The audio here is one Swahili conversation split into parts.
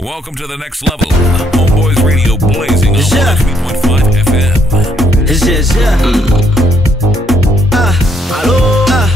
Welcome to the next level. Homeboys Radio blazing on Yeah. 103.5 FM. Yeah, yeah. Ah, ah.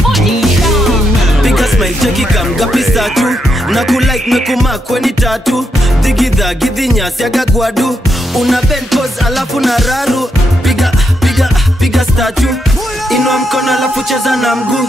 Piga smile cheki kamgapi statu na kulike mekuma kweni tatu dhigidha gidhinyasi agagwadu una bend pose alafu na raru piga piga piga statu inua mkono alafu cheza na mguu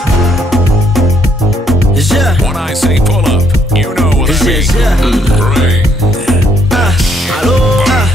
yeah. When I say pull up, you know what I mean. Yeah. Ah, ah.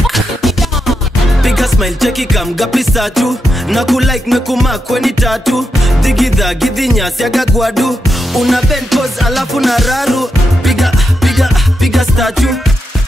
na kulike mekuma kweni tatu dhigidha gidhinyasi agagwadu una bend alafu na raru piga piga piga statu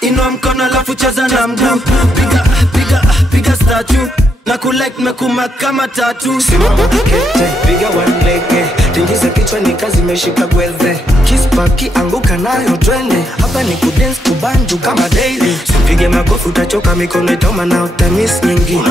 inua mkono alafu cheza na mguu piga piga piga statu na kulike na kama tatu. Simama kete piga wanlege tingiza kichwa ni kazi imeshika Kiss kispaki anguka nayo twende. Hapa ni kudens kubanju kama daily. Simpige makofi utachoka mikono itoma na utamis nyingine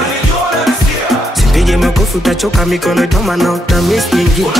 simpige makofi utachoka mikono itoma na utamis nyingine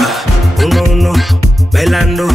Ah, uno uno bailando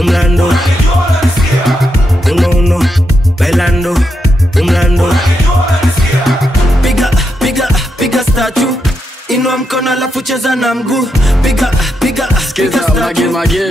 umlando. Uno uno bailando umlando. piga piga piga statu inua mkono alafu cheza na mguu. Piga piga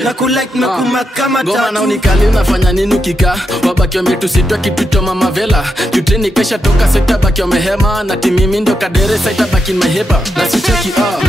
na kulike kama ngoma na unikali unafanya nini ukika? Wabaki wametusitwa kitu cha mamavela juteni kesha toka setabaki wamehema na timimi ndo kadere mehepa na sicheki ah,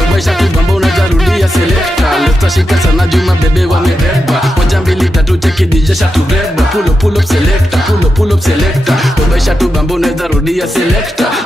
unajarudia selekta. Lestashika sana juma bebe wamebeba. Moja mbili tatu cheki dijesha tubeba pulo pulo selekta. Pulo pulo selekta. Dobaisha tu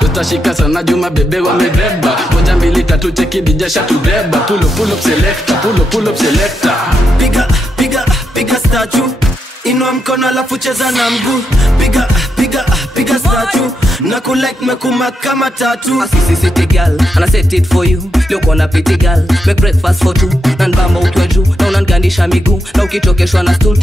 lestashika sana juma bebe wamebeba. Moja mbili tatu cheki dijasha tubeba pulo pulo selekta pulo pulo selekta piga piga piga statu inua mkono alafu cheza na mguu. Piga piga piga statu. Na kulike mekuma kama tatu. Asisisiti city girl and set it for you. Leo kona piti girl. Make breakfast for two. Na nbamba utwe juu. Na unangandisha miguu. Na ukitokeshwa na stool.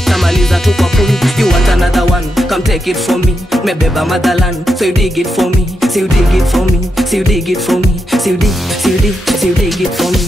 Namaliza tu kwa pool you want another one? Come take it from me. Mebeba madhalan so you dig it for me. So you dig it for me. So you dig it for me. So you dig so you dig so you dig it for me.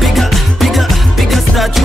Piga piga piga statu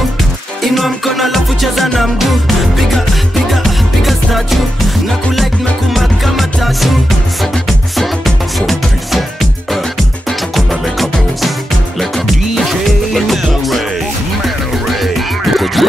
inua mkono alafu cheza na mguu. Piga piga piga statu na kulike mekuma kama tatu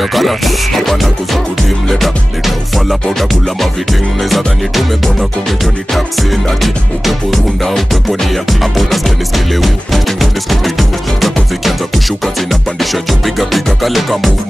tuko kana hapana kuza kudimleta. Leta ufala pota kula maviting. Neza dhani tumepona kungejoni taksin ati upepo runda upepo nia hapo nasikia niskileu stingoni skubidu zako zikianza kushuka zinapandisha juu. Piga piga kale ka move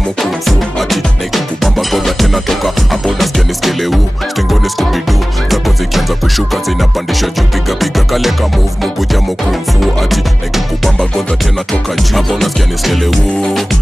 mukuja mukumfu ati naikukubamba goga tena toka. Hapo nasikia niskeleu stengoni skubidu zako zikianza kushuka zinapandisha juu piga piga. Kale ka move mukuja mukumfu ati naikukubamba goga tena toka juu. Hapo nasikia niskeleu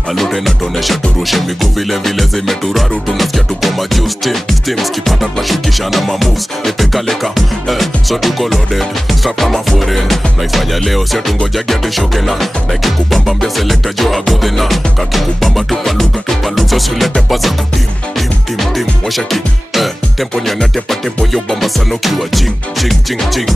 alute natonesha turushe miguu. Vile vile zimeturaru tunasikia tuko majuu steam steam skipata tunashukisha na mamoves. Epekaleka eh, so tuko loaded. Strap na mafore naifanya leo sio tungojagia tushoke na. Naikikubamba mbia selekta jo agodhe na. Kakikubamba tupaluka tupaluka so siletepa za kutim tim tim tim washaki eh, tempo nianatepa tempo yobamba sana ukiwa jing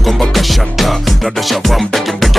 komba kashata dada shavaa mdaki mdaki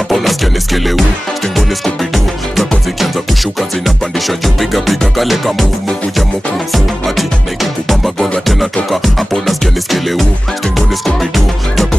skubidu zako zikianza kushuka zinapandishwa juu piga piga kale ka move mukumfu ati naikikubamba gonga tena toka niskeleu stengoni skubidu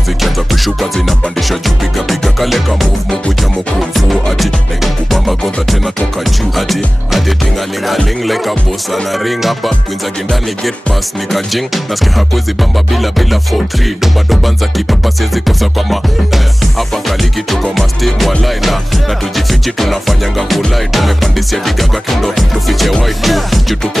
zikianza kushuka zinapandishwa juu. Piga piga kale ka move mukuja mukumfu ati naikikubamba godha tena toka juu. Ati ati tingalingaling like a boss ana ring hapa winzagindani get pass nikajing nasikia hakwezi bamba bila bila 43 dobadoba nza kipapa siwezi kosa kwa ma eh, hapa kaliki tuko mastim walai na na tujifichi tunafanyanga kulai. Tumepandisia vigaga kindo tufiche white juu juu tuko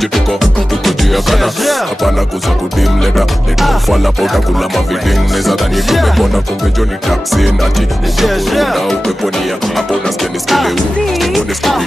juu tuko tuko juu ya kana. Hapana kuza kudimleta leta ufala pa utakula maviding neza dhani kumepona, kumbe joni taksin nati upeporunda upeponia hapo nasikia niskileu stingoni u.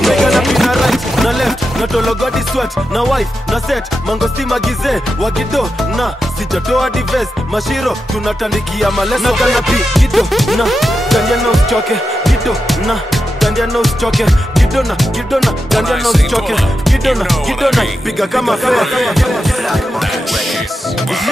Piga na pina right na left na tologodi sweat na wife na set mangostima gize wagido na sijatoa dives mashiro tunatandikia maleso na kana pi gido na tandia na usichoke gido na tandia na usichoke gido na gido na tandia na usichoke gido na gido na piga kama fea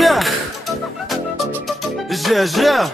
yeah yeah yeah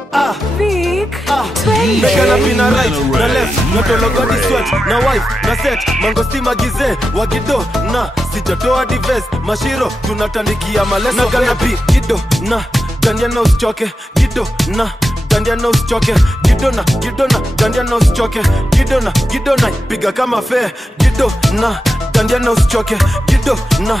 ah. Vic, ah. Mega na pina right na left na tologodi sweat na wife na set mangostima gize wagido na sijatoa dives mashiro tunatandikia maleso. Na ganapi gido na dandia na usichoke gido na dandia na usichoke gido na gido na dandia na usichoke gido na gido na piga kama fe gido na dandia na usichoke gido na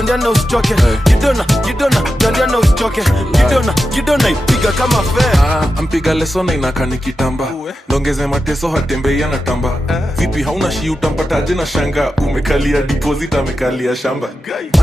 dandia na usichoke. Gido na Tandiana usichoke. Gido na ipiga kama fe Ah, ampiga leso na inaka nikitamba. Ndongeze mateso hatembei anatamba vipi hauna shi utampataje na shanga? Umekalia deposit amekalia shamba.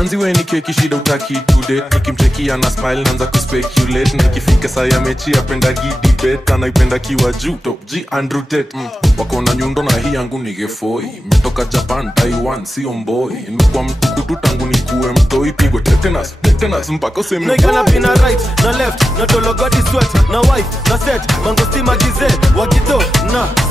Anziwe ni keki shida utaki today. Nikimchekia na smile naanza kuspeculate nikifika saa ya mechi apendagi debate. Anaipenda kiwa juu top g andrew tate. Mm. wako na nyundo na hii yangu ni gefoi metoka japan taiwan sio mboi. Nimekuwa mtukutu tangu nikuwe mtoi pigwe tetanus tetanus mpaka useme naigana pina right na left na tologodi sweat na wife na set. Mangostima gize wakito na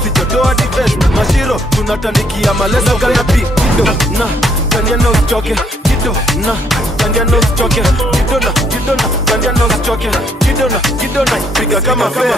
sijotoa defense mashiro tunatandikia maleso kana pi kido na tandia na usichoke gido na tandia na usichoke gido na kido na tandia na usichoke gido na kido na piga kama fair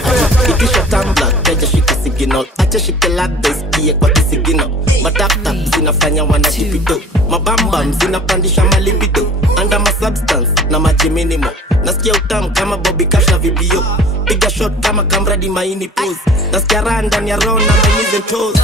ikisha tambla kaja shika signal acha shike labda isikie kwa kisigino mataptap zinafanya wanakipito. Mabambam zinapandisha malipito anda masubstance na maji minimo. Nasikia utamu kama bobi cash na vibio piga shot kama kamradi maini pose. Nasikia raha ndani ya roho na mainize toes.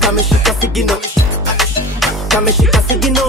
Kameshika sigino. Kameshika sigino.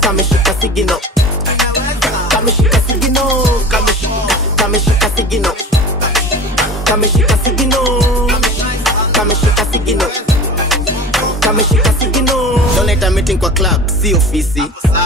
Kameshika sigino. Kameshika sigino. Kameshika sigino. Kameshika sigino. Kameshika sigino kameshika sigino. Donate meeting kwa club si ofisi.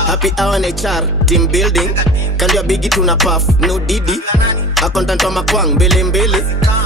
Happy hour na HR team building. Kando ya bigi tuna puff no didi wa makwang mbele mbele.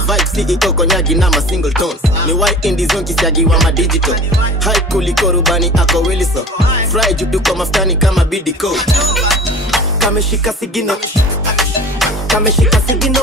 Vibe si iko konyagi na ma single tones. Ni why indie zone kisiagi wa ma digital. High kuliko rubani ako wiliso fry judu kwa maftani kama bidiko kameshika sigino. Kameshika sigino.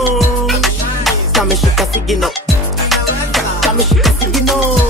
Kameshika sigino. Kameshika sigino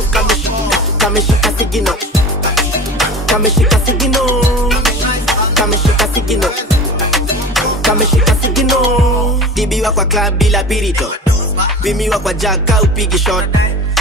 kameshika sigino. Kameshika sigino. Kameshika sigino. Kameshika sigino. Dibiwa kwa club bila pirito. Pimiwa kwa jaka upigi shot.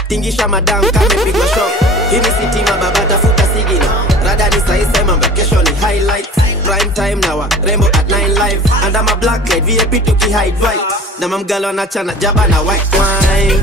Tingisha madam kamepigwa shot. Hii ni sitima baba tafuta sigino. Rada ni saise mambo kesho ni highlight. Prime time na wa rembo at 9 live. And I'm a black light vip tukihide white na mamgalo anachana jaba na white wine.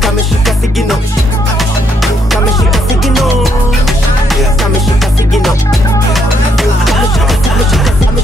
Kameshika sigino kameshika sigino kameshika sigino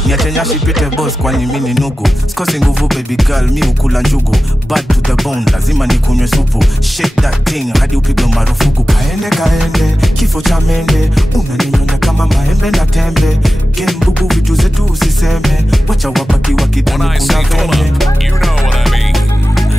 niachenyashi pite bos kwani mi ni nugu. Sikosi nguvu baby girl mi ukula njugu. Bad to the bone lazima nikunywe supu. Shake that thing hadi upigwe marufuku. Kaende kaende kifo cha mende. Unaninyonya kama maembe na tembe. Kembugu vitu zetu usiseme. Wacha wabaki wakidhani kuna up, you know what I mean.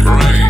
Bring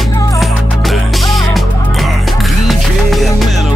that shit back. DJ Manoray.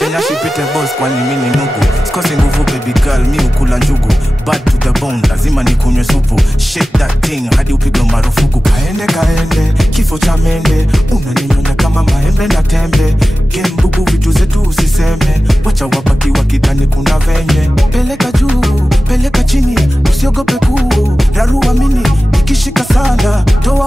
Niachenyashi pite bos kwani mi ni nugu? Sikosi nguvu baby girl mi ukula njugu. Bad to the bone lazima nikunywe supu. Shake that thing hadi upigwe marufuku. Kaende kaende kifo cha mende. Unaninyonya kama maembe na tembe. Kembugu vitu zetu usiseme. Wacha wabaki wakidhani kuna venye. Peleka juu peleka chini usiogope kuu rarua mini ikishika sana toa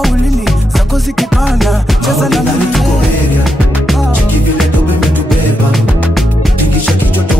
ulini zako zikipanda. Cheza na nani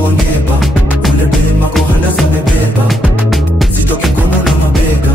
kuongeba ule bema kohandasa zitoke kono na mabega.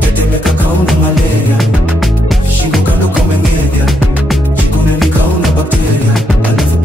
Tetemeka kauna malaria. Shingo kando kameng'enya chikune kauna bakteria. Alafu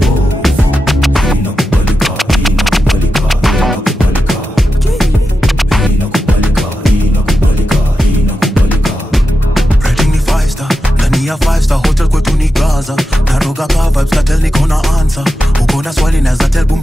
star hotel kwetu ni gaza. Naroga ka vibes katel niko na answer. Uko na swali nazatel boom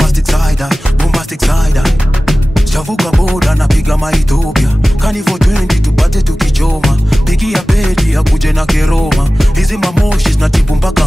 kama Ethiopia, kanivo 20 tupate tukichoma, pigia pedi akuje na keroma, hizi mamoshi zinatibu mpaka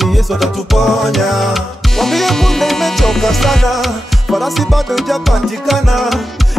sani yesu atatuponya. Wambie punde imechoka sana farasi bado hujapatikana,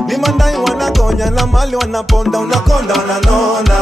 ni mandai wanakonya na mali wanaponda unakonda wananona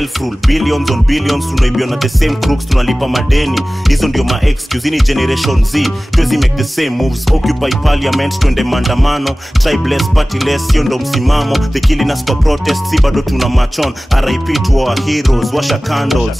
self rule billions on billions tunaibiwa na the same crooks tunalipa madeni. Hizo ndio ma excuse ni generation z. Tuwezi make the same moves. Occupy parliament twende maandamano. Tribeless partyless hiyo ndo msimamo. The killing us for protest si bado tuna machon rip to our heroes washa candles.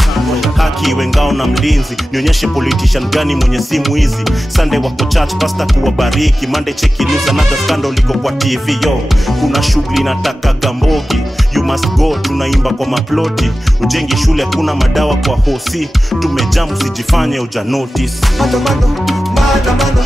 Haki iwe ngao na mlinzi. Nionyeshe politician gani mwenye simu hizi? Sunday wako church pasta kuwabariki. Monday cheki news another scandal iko kwa tv yo. Kuna shughuli nataka gambogi you must go tunaimba kwa maploti. Ujengi shule kuna madawa kwa hosi. Tumejam usijifanye uja notice maandamano maandamano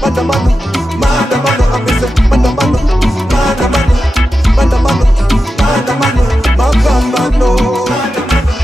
maandamano maandamano amese, maandamano maandamano maandamano maandamano mapambano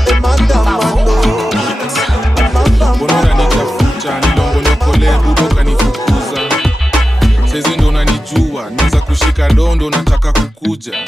Eh, maandamano mbona unanitafuta? Nilongonyokole budo kanifukuza saizi ndo kushika dondo nataka kukuja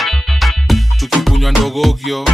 tukikunywa ndogogyo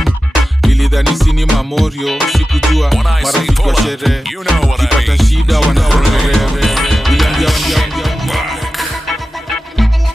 nilidhani sini mamorio sikujua marafiki wa sherehe. You know what I mean. shida uliambia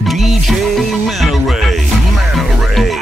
DJ Manoray. Manoray.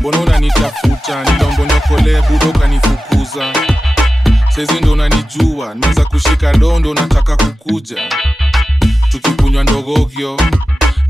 mbona unanitafuta? Nilombonokole budo kanifukuza saizi ndo unanijua naweza kushika dondo nataka kukuja. Tukikunywa ndogogyo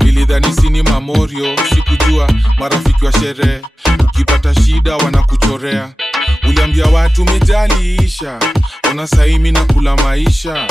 nilidhani sini mamorio. Sikujua marafiki wa sherehe ukipata shida wanakuchorea. Uliambia watu mijaliisha ona saimi na kula maisha.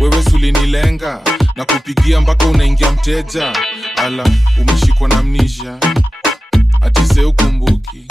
Wewe sulinilenga na kupigia mpaka unaingia mteja. Ala umeshikwa na mnisha atise ukumbuki.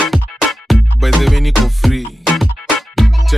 Way niko free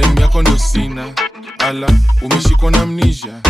time yako ndio sina. Ala umeshikwa na mnisha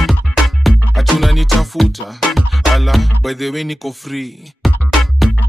hatuna nitafuta. Ala by the way niko free.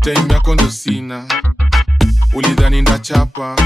Time yako ndio sina. Ulidhani ndachapa.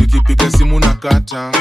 Nikipiga simu na kata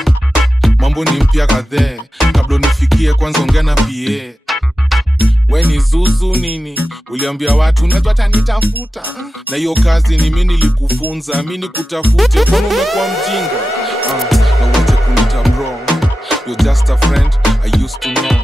mambo ni mpya kadhee kabla nifikie kwanza ongea na pie we ni zuzu nini? Uliambia watu najua nitafuta. Na hiyo kazi ni mi nilikufunza. Mi nikutafute. Kono umekuwa mjinga? Ah, You're just a friend I used to know.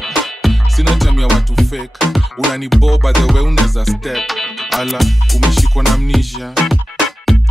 Sina time watu fake. Unaniboba the way unaweza step. Ala umeshikwa na mnisha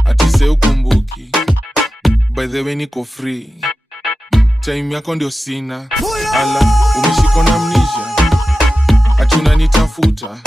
atise ukumbuki. By the way niko free. Time yako ndio sina. Ala umeshikwa na mnisha ati unanitafuta.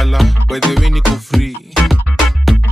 Ala by the way niko free.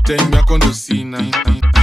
Time yako ndio sina.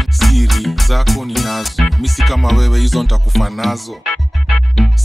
Siri zako ninazo. Misi kama wewe hizo ntakufa nazo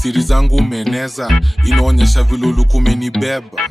siri zangu umeeneza inaonyesha viluluku umenibeba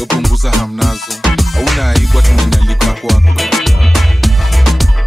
wepunguza hamnazo hauna aibwa tunanyalika kwako.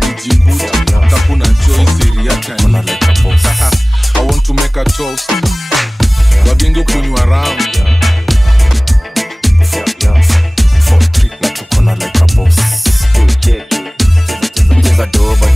Nijikuta choi siri kunywa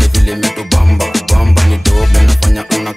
ni vile imetubamba kubamba ni nafanya una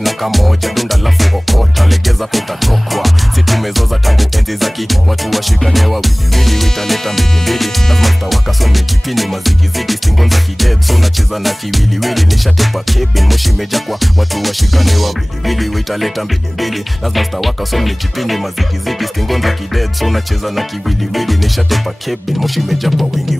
na kamoja. Dunda lafu okota legeza kutatokwa. Si tumezoza tangu enzi zaki watu washikane wawiliwili witaleta mbilimbili lazima zitawaka so mejipini mazigizigi stingonza kided so nacheza na kiwiliwili nishatepa kebin moshi meja kwa watu washikane wawiliwili witaleta mbilimbili lazima zitawaka so mejipini mazigizigi stingonza kided so nacheza na kiwiliwili nishatepa kebin moshi meja kwa wengi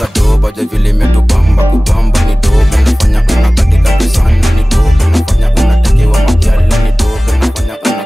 wengi cheza doba javile vile kupamba ni doba nafanya una katika pisana ni doba nafanya unatekewa majala ni doba nafanya una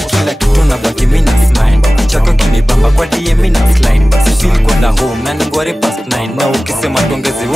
kila kitu na baki mina smile kichako kinibamba kwa DM mina slide basi feel kwenda home na ningware past 9 na ukisema tuongeze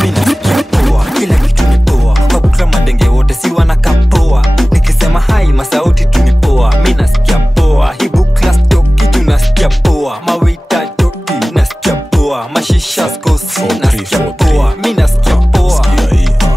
mimi nasikia poa kila kitu ni poa. Kwa kukla madenge wote si wanaka poa nikisema hai masauti tunipoa ni poa. Nasikia poa. Hibu class toki tu nasikia poa. Nasikia poa mashisha skosi nasikia poa. mimi nasikia poa.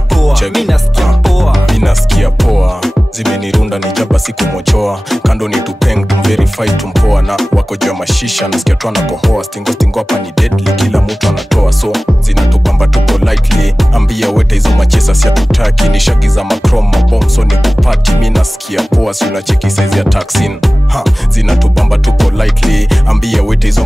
Poa. Mimi nasikia poa. Minasikia poa. Zimenirunda ni jaba sikumochoa kando ni tupeng tumverify tumpoa na wako juu mashisha nasikia tu anakohoa stingo stingo hapa ni deadly kila mtu anatoa. So zinatubamba tuko lightly ambia wete hizo machesa siatutaki ni shagi za macrom mabomso ni kupati mi nasikia poa si unacheki saizi ya taxin. Ha zinatubamba tuko lightly ambia wete hizo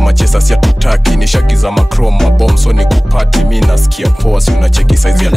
machesa siatutaki ni shagi za macrom mabomso ni kupati mi nasikia poa si unacheki saizi ya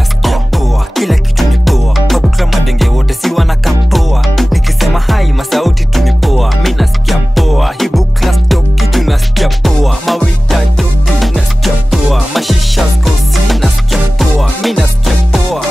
poa kila kitu ni poa kukla madenge wote si wana kampoa nikisema hai masauti tunipoa Mina sikia mi nasikia poa hibu class toki tunasikia poa mawita joki nasikia poa mashisha skosi nasikia poa mi nasikia poa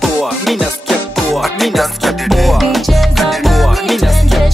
poa mi nasikia poa mi nasikia poa nasikia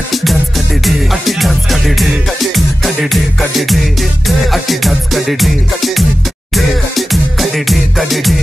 Ati dance kadi de, atti dance kadi de, kadi de kadi de, atti dance kadi de, kadi de kadi de,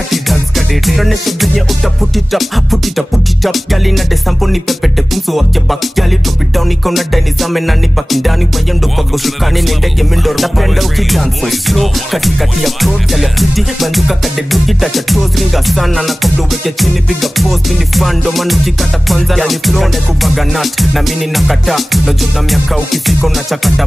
atti dance kadi de. Ganesh, bring it up, put it up, put it up. Gali na desampo ni pepete pumso wake bak Gali drop it down iko na dani zame na ni baki ndani kwa ndo kwa goshukani ni ndege mindo napenda ukidance so slow katikati ya pro gali afiti banduka kadeduki tacha toes ringa sana na kabla uweke chini piga pose mini fando maana ukikata kwanza gali flow na kubaga nut. Na mini nakata nojo na miaka ukifika unachakata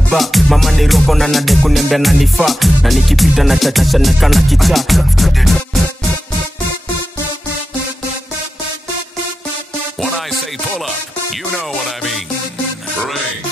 ba mama ni roko na nade kunembea na nifaa. Na nikipita na chachasha na kana kichaa I say pull up, you know what I mean. Ring.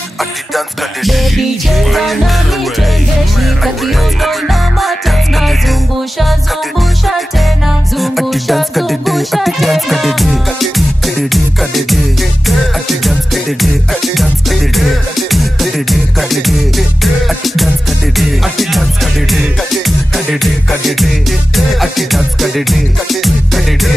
Baby cheza nami twende shika kiuno na matena zungusha zungusha tena zungusha zungusha tena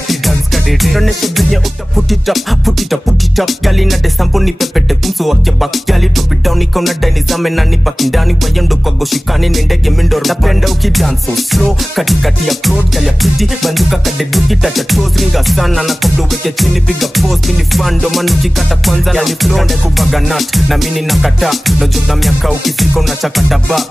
Tuoneshe venye uta put it up, put it up, put it up. Gali na desampo ni pepete pumso wake bak. Gali drop it down iko na dani zame na ni baki ndani kwa yendo kwa goshikani ni ndege mindo napenda ukidance so slow katikati ya crowd gali apiti banduka kadeduki tacha toes ringa sana na kabla uweke chini piga pose mini fan. Ndo maana ukikata kwanza na flow kande kubaga nut na mimi nakata no na miaka ukifika unachakata ba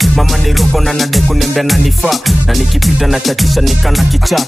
mama ni roko na nade kunembea na nifaa na nikipita na chatisha nikana kichaa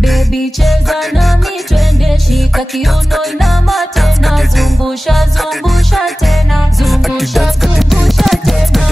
Baby cheza nami twende shika kiuno na matena zungusha zungusha tena. Zungusha zungusha tena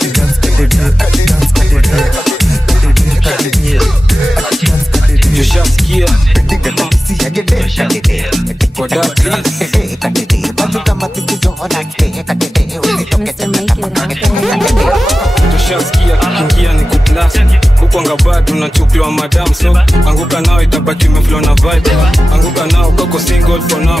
unachupliwa madam so anguka nao itabaki umeflow na vibe. Anguka nao koko single for now.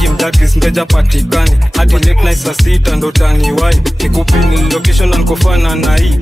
Kimdakis mteja patikani hadi late night sita ndo taniwai nikupini location na nkofana na hii.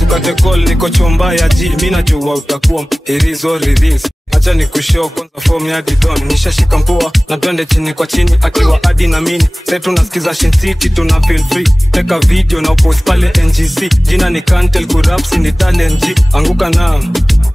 Sukate call niko chomba ya ji mi najua utakuwa irizo ridhis acha ni kushoo kwanza form ya didon nishashika mpua na twende chini kwa chini akiwa adi na mini. Sai tunasikiza City tuna feel free. Teka video na upost pale ngc jina ni kantel kurapsi ni talent G. Anguka nao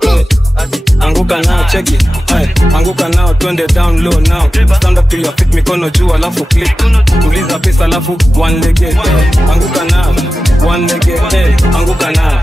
hey. anguka nao cheki hey. anguka nao twende down low now. Stand up to your feet mikono juu alafu click. Tuliza pesa alafu one leg hey. anguka nao one leg hey. anguka nao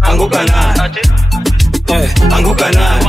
anguka nao Eh, anguka nao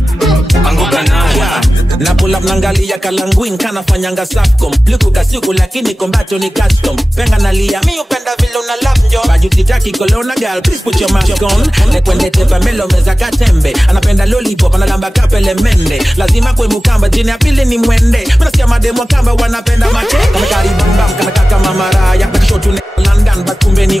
anguka nao na pull up nangalia kalanguin kanafanyanga safcom luku kasuku lakini kombacho ni custom. Penga nalia mi upenda vile una njo. Bajutitaki kolona girl please put your mask on. Nekwende tepa melo meza katembe anapenda lollipop analamba kapele mende. Lazima kwe mukamba jini ya pili ni mwende. Minasikia mademo kamba wanapenda mache kamekaribambam kanakaka mamaraya nakishotu ne london but kumbe ni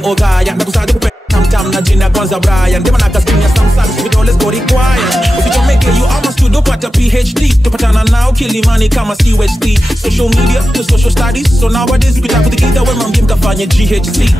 nakusadi kupe tamtam na jina kwanza brian. Ndema nakaskinia samsung vidole skori kwaya usichomeke you almost to dopata phd topatana nao kilimani kama chd social media to social studies so nowadays ukitakutikidha wemambie mkafanye ghc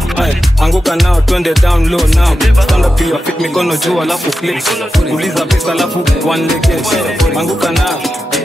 anguka nao twende down low now. Stand up your feet mikono juu alafu click. Uliza pesa alafu one leg anguka nao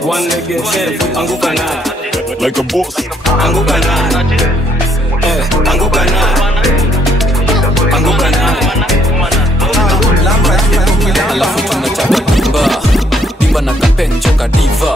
one leg anguka nao. Like a boss. Anguka nao. Eh, anguka nao. Anguka nao. Alafu tunachapa dimba na kapenchoka diva.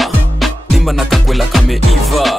Dimba na kakwela kameiva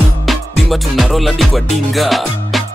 dimba tunarola dikwa dinga.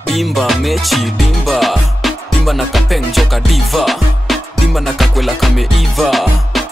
Dimba mechi dimba. Dimba na kapenchoka diva. Dimba na kakwela kameiva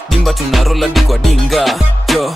dimba tunarola dikwa dinga. Jo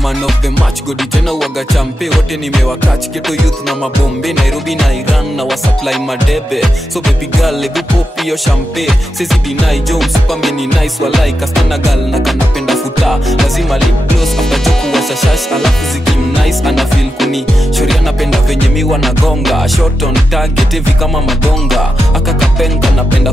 man of the match godi tena waga champe wote nimewakach geto youth na mabombe. Nairobi na iran na wasupply madebe. So baby girl ebu pop yo champe sezi dinai jo msipambe ni nice walai. Kastana gal na kanapenda futa. Lazima lip gloss after choku washashash alafu zikim nice ana feel kuni. Shoria napenda venye miwa na gonga shot on target hivi kama madonga akakapenga napenda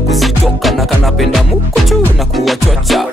kuzitoka. Na kanapenda mukuchu na kuwachocha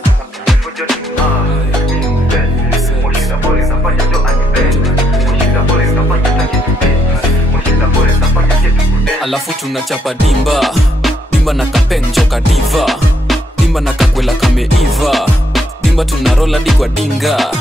alafu tunachapa dimba. Dimba na kapenjoka diva dimba na kakwela kameiva. Dimba tunarola dikwa dinga.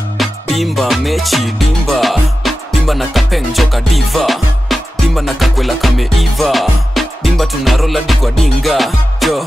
Dimba mechi dimba. Dimba na kapenjoka diva dimba na kakwela kameiva. Dimba tunarola dikwa dinga. Jo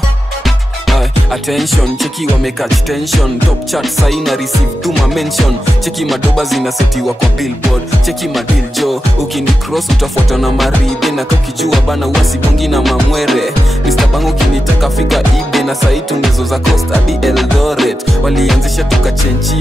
Ay, attention cheki wamekach tension. Top chat saina receive tuma mention. Cheki madoba zinasetiwa kwa billboard. Cheki madil jo ukini cross utafuata na maride. Na kakijua bana uasibongi na mamwere. Mr. Bang ukinitaka fika ibe na saitu ngezo za coast hadi eldoret. Walianzisha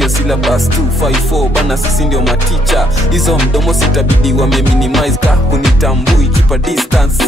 yo syllabus 254 bana sisi ndio maticha. Hizo mdomo sitabidi wameminimize ka hunitambui kipa distance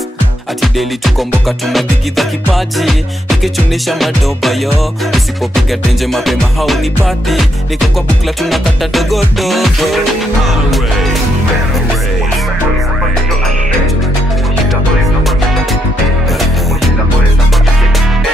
ati deli tukomboka tunadhikidha kipaji nikichunisha madoba yo. Usipopiga tenje mapema haunipati niko kwa bukla tunakata dogodogo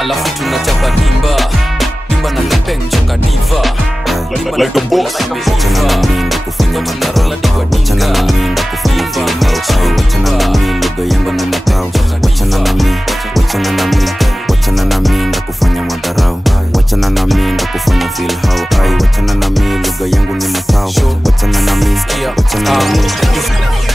alafu tunachapa dimba. Dimba na kapenjoka chonganiva dimba na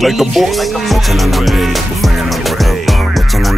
like a boss wachana na mimi ndo kufanya madharau wachana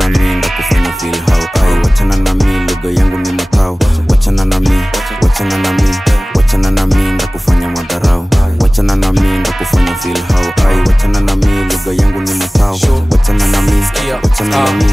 wachana na mimi lugha yangu ni matao wachana na mimi wachana na mimi wachana na mimi ndo kufanya madharau wachana na mimi ndo kufanya feel how wachana na mimi lugha yangu ni matao wachana na mimi wachana na mimi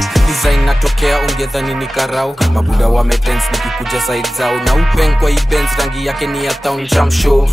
design natokea ungedhani ni karau mabuda wametens nikikuja side zao. Na upen kwa ibens rangi yake ni ya town jam show.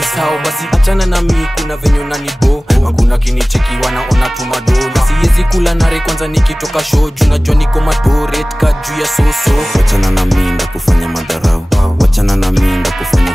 Isao basi achana na mi kuna venye nanibo hakuna kinicheki wanaona tumado na siwezi kula nare kwanza nikitoka show. Juu najua niko madoretka juu ya soso. Wachana na mii ndakufanya madharau. Wachana na mii ndo kufanya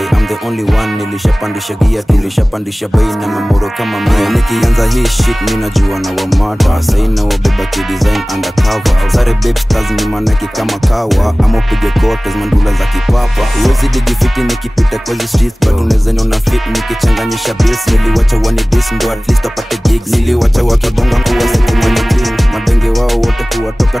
only one nilishapandisha gia tulishapandisha bei na mamoro kama mia. Nikianza hii shit minajua na wamata saina wabeba kidesign undercover. Sare babe stars ni manaki kama kawa. Ama upige kotes mandula za kipapa. Uwezi digifiti nikipita kwa hizi streets but unaweza niona fit nikichanganyisha bills niliwacha wani dis ndo at least apate gigs. Niliwacha wakibonga kuwa siku mwenye clean madenge wao wote kuwatoka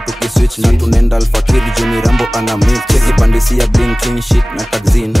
tukiswitch. Na tunaenda alfakiri juni rambo ana mix. Cheki bandisi ya clean shit na tagzin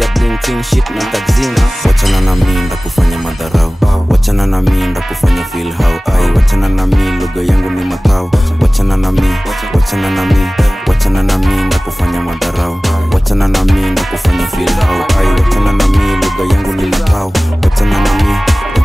ya bling shit na tagzina wachana na mi nda kufanya madharau. Wachana na mi nda kufanya how ai wachana na mi lugha yangu ni matao wachana na mi wachana na mi wachana na mi nda kufanya madharau. Wachana na mi nda kufanya how ai wachana na mi lugha yangu ni matao wachana na mi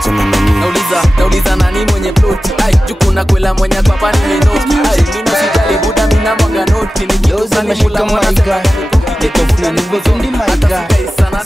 wachana na mimi. nauliza nauliza nani mwenye ploti? Ai jukuna kwela mwenye kwapa nimenoti ai mina sijali buda mina mwaga noti. Nikituka ni mula mwana sema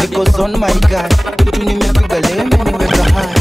Niko zondi my god. Kitu nimepiga leo imeniweka high.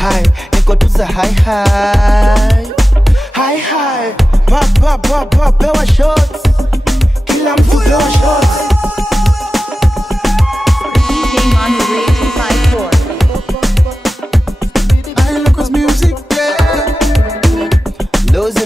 High, niko tuza high high. High high. Ba ba ba ba pewa shots. Kila mtu pewa shots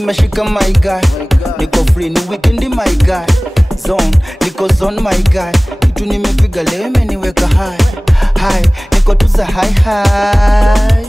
Leo zimeshika my guy. Niko free ni weekend my guy. Zone niko zone my guy. Kitu nimepiga leo imeniweka high. High niko tuza high high.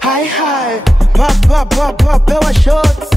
High high. Pa pa pa pa pewa shots.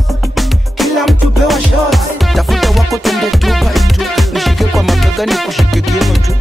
Kila mtu pewa shots. Tafuta wako tende tu by tu. Nishike kwa mabega nikushike kiuno tu.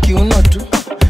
Kiuno tu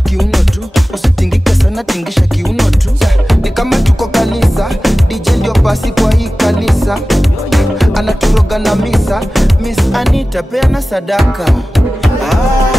kiuno tu. Usitingike sana tingisha kiuno tu. Ni kama tuko kanisa dj ndio pasi kwa hii kanisa. Anaturoga na misa. Miss anita peana sadaka. Ah,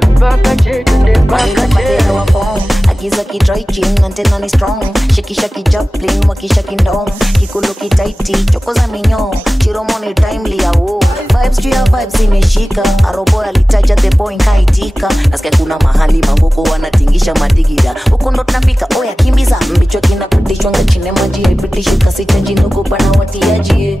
chokoza minyo chiromoni lia wo. Vibes juu ya vibes imeshika. Arobo alitaja the point kaitika nasikia kuna mahali mangoko wanatingisha madigida. Huko ndo tunafika oya kimbiza. Mbichwa kinapitishwa ngachine maji haipitishi kasichanjinokopana watiaji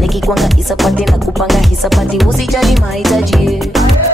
nikikwanga isapati na kupanga hisapati usijali mahitaji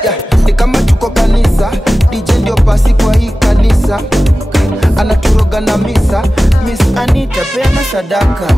Yeah, ni kama tuko kanisa. Dj ndio pasi kwa hii kanisa. Anaturoga na misa miss tapeana peana sadaka?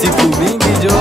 Siku mingi jo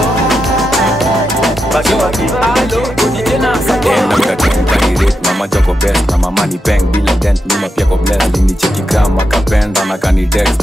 mama best na mama ni peng bila dent nyuma pia ko bless alinicheki gram akapenda na kanitext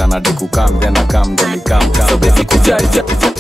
kam then akam ndo nikam So.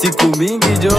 Siku mingi jo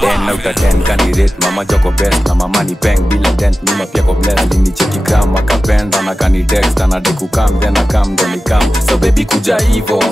ten out of ten kanirate mama joko best na mama ni peng bila dent nyuma pia ko bless alinicheki gram akapenda na kanitext anadai kam then akam ndo nikam so baby kuja hivo.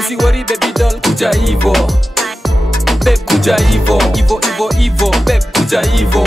Usiwori baby doll kuja hivo beb kuja hivo. Hivo hivo hivo. Beb kuja hivo.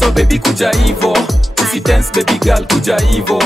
So baby kuja hivo. Usidance baby girl kuja hivo.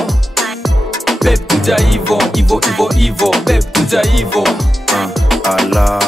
Beb kuja hivo. Hivo hivo hivo. Beb kuja hivo. Uh, ala.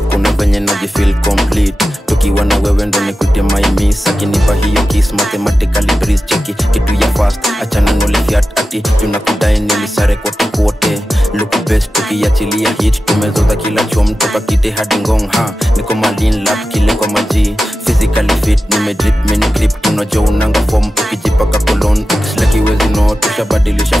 Kuna venye najifil complete tukiwa na wewe ndo nikute maimis akinipa hiyo kis mathematically breeze cheki. Kitu ya fast achana nolifiat ati. Tunakudai nilisare kwa tukote look best tukiachilia hit. Tumezoza kila chom toka kite hadi ngong ha. Niko malin lap kile kwa maji physically fit nimedrip mini clip. Unajua unanga form ukijipaka kolon ukislakiwezi no tushabadilisha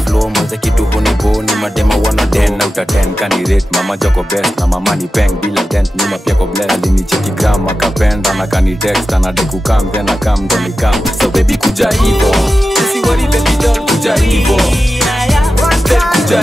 flow. Kitu hunibo ni madema wana kanirate mama joko best na mama ni peng. Bila dent nyuma pia ko bless. Alinicheki gram akapenda na kanitext anadai kam then akam ndo nikam so baby kuja hivo. Baby doll kuja hivo. Kuja kuja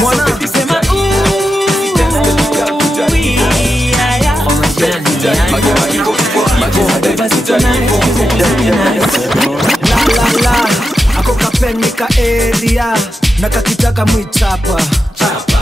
mwana. Baby sema usidance baby eria na kakitaka mwichapa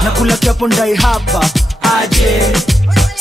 na kula kiapo ndai hapa. Aje.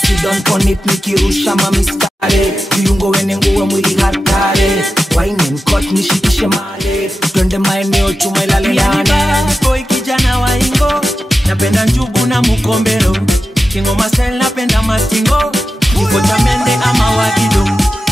Sidonkonit nikirusha mamistare viungo wene nguwe mwili hatare wainenkot nishikishe male twende maeneo chuma nane boy kijana waingo napenda njugu na mukombero kingo masel napenda mastingo kifo cha mende ama wakido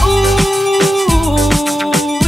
Ooh,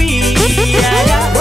yeah, yeah.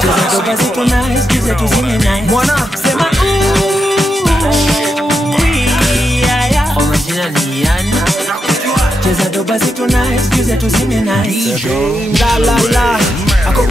Cheza doba nice, gize tuzime nice. Mwana sema ooh, yeah, yeah. Kwa majina ni yani cheza doba ziko nice, gize tuzime nice. la la la ako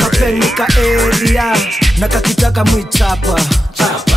area na kakitaka mwichapa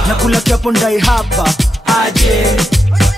na kula kiapo ndai hapa. Aje.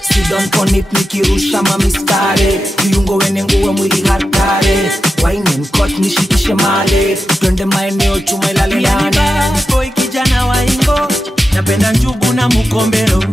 Sidonkonit nikirusha mamistare viungo wene nguwe mwili hatare. Wainenkot nishikishe male. Twende maeneo waingo boy kijana wa ingo. Napenda njugu na mukombero.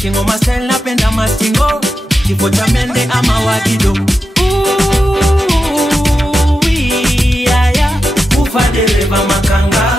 Kingo masel napenda mastingo kifo cha mende ama wagido Ooh, yeah, yeah. ufa dereva makanga.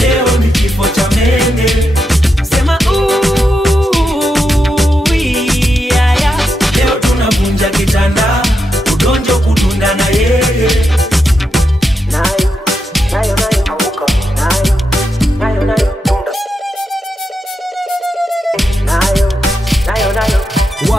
Leo ni kifo cha mende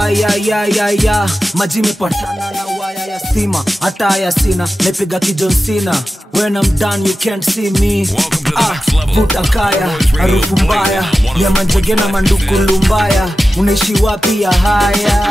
wayayayaya maji mepatana na waya ya stima. Hata ya sina mepiga kijonsina when I'm done you can't see me. Ah, vuta kaya harufu mbaya. Ya manjege na manduku lumbaya. Unaishi wapi ya haya?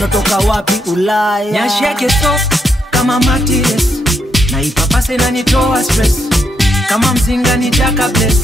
Natoka wapi ulaya? Nyashi yake soft kama matires na ipapase nanitoa stress. Kama mzinga ni jaka bless.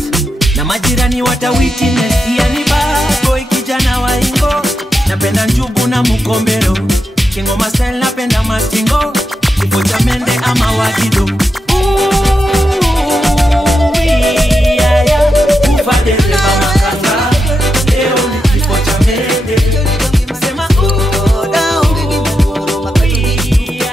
Na majirani wata witness. Yani bad boy kijana wa ingo napenda njugu na mukombero. Kingo masel napenda mastingo kifo cha mende ama wagido Ooh, yeah, yeah.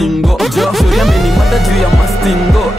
Mastingo. Jo shori amenimada juu ya mastingo.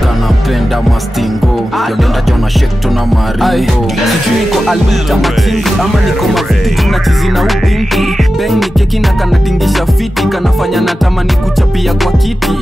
Kanapenda mastingo. Yodenda jona shek tuna maringo. Sijui niko aluta machingi ama niko mafiti. Tuna chizi na ubinti. Beng ni keki na kanatingisha fiti. Kanafanya natamani kuchapia kwa kiti.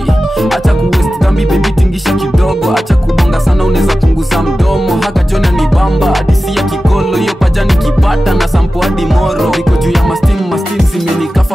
Acha kuwest gambi bebi tingisha kidogo. Acha kubonga sana unaweza punguza mdomo. Haka jona ni bamba. Adisi ya kikolo hiyo pajani kipata na sampo hadi moro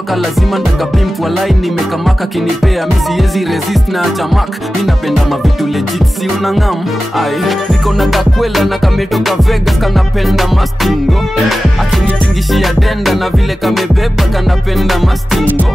zimenikafaka lazima ndakapimp walai nimekamaka kinipea mi resist na achamak mi napenda mavitu legit si unangam ai niko na kakwela na kametoka vegas kanapenda mastingo. Akinitingishia denda na vile kamebeba kanapenda mastingo.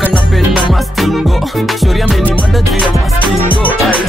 Kanapenda mastingo. Shori amenimada juu ya mastingo. Ai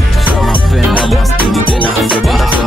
napenda mastingo jona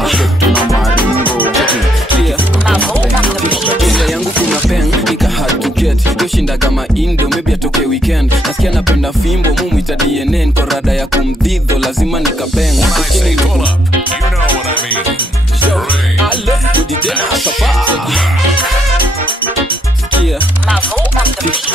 shek tuna maringo get yoshindaga maindo maybe atoke weekend. Nasikia napenda fimbo mumwita dnn kwa rada ya kumdhidho lazima nikabeng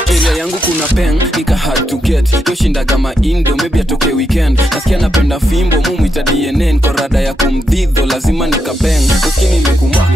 area yangu kuna peng nika hard to get. Yoshindaga maindo maybe atoke weekend. Nasikia napenda fimbo mumwita dnn kwa rada ya kumdhidho lazima nikabeng uskini mekuma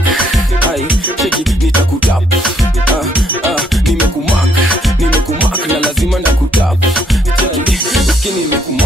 ai cheki nitakutap uskini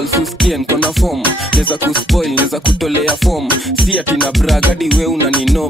baby doll nko na fom neza kuspoil neza kutolea fom si atina bragadi we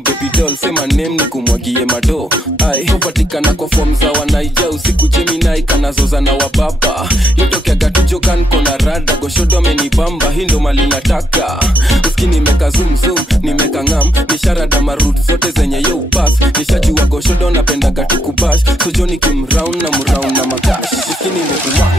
baby doll. Sema nem ni kumwagie mado. Ai hupatikana kwa fom za wanaija. Usiku jeminai kanazoza na wababa. Yotokeaga tujokan kona rada. Goshodo amenibamba bamba hindo mali nataka. Uski nimeka zumzum nimeka ngam. Nisharada marut zote zenye yo upas nishajua goshodo napendaga tukubash sojoni kimraun na mraun na makash. Uski nimekuma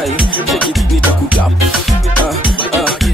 ai sheki nitakuta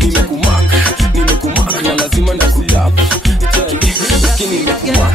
nimekumak nimekumak na lazima ndakutap nimekumak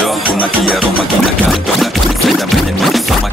mm, kuna kiaroma kinakantoka senda menye nikisoma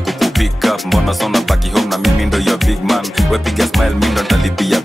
kukupika mbona sona baki home na mimi ndo your big man wepiga smile mi ndo ntalipia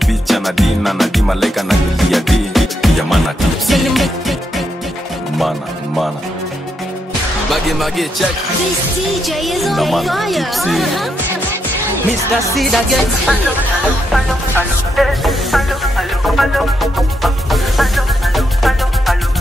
picha na na di malaika na nilia di ya mana tips mana mana Mage mage check. This DJ is na on mana fire. tipsy Mr. Seed again.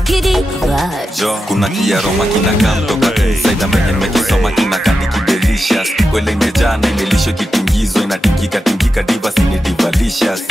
Kitty. jo kuna kiaroma kinakamtoka saida menye nimekisoma kinakanikidelicious kwele imejana imelisho kitingizwa inatingika tingika divas ni divalicious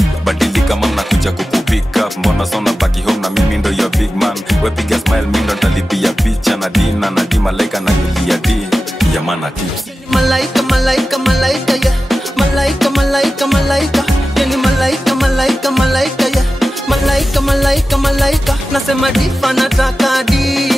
mbona sona baki home na mimi ndo your big man wepiga smile mi ntalipia picha na dina na di malaika na yulia di ya mana tips Malaika, malaika, malaika, ya Malaika, malaika, malaika. Yani malaika, malaika, malaika, ya Malaika, malaika, malaika. Nasema difa nataka dina.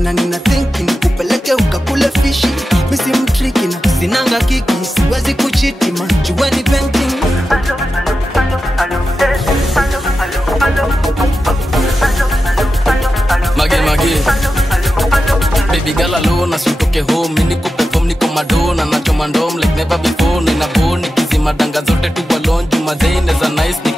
Unakaa fiti na nina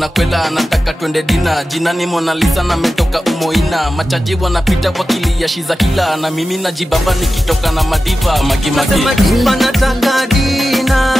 kuna kwela anataka twende dina jina ni Mona Lisa na metoka umoina. Machaji wanapita wakilia shiza kila. Na mimi najibamba nikitoka na madiva. Magi magi. Nasema dipa anataka dina.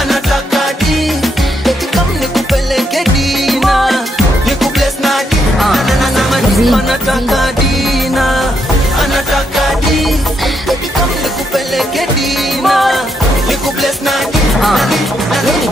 Anataka di. Nikupeleke dina. Nikubless na di. Na na na nasema dipa anataka dina. Anataka di. Baby come nikupeleke dina Ah, mimi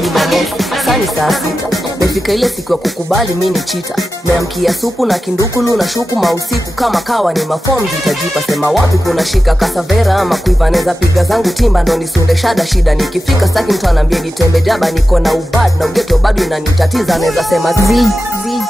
ni saa sita mefika ile siku ya kukubali mi ni chita meamkia supu na kindukulu na shuku mausiku kama kawa ni mafomu zitajipa. Sema wapi kuna shika kasavera ama kuiva neza piga zangu timba ndo nisunde shada shida. Nikifika staki mtu anaambia nitembe jaba niko na ubad na ugeto bado inanitatiza neza sema zi, zi.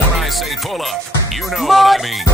When I say pull up, you know what I mean.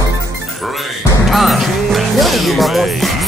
Rain. leo ni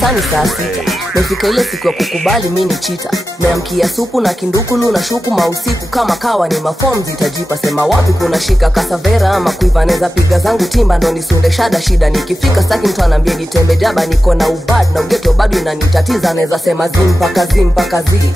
sani saa sita. Mefika ile siku ya kukubali mi ni chita meamkia supu na kindukulu na shuku mausiku kama kawa ni mafom zitajipa. Sema wapi kuna shika kasavera ama kuiva? Neza piga zangu timba ndo nisunde shada. Shida nikifika staki mtu anaambia nitembe jaba niko na ubad na ugeto bado inanitatiza. Naweza sema zi mpaka zi zi.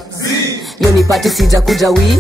Leo nipati sija kuja wii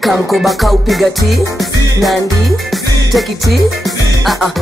kamkoba kaupiga ti. Nandi. Tekiti Ah, ah,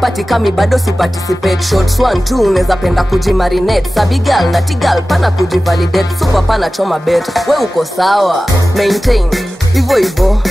pati kami bado siparticipate. Shots one two unaweza penda kujimarinate. Sabigal na tigal pana kujivalidate. Super pana choma bet. We uko sawa. Maintain. Hivyo hivyo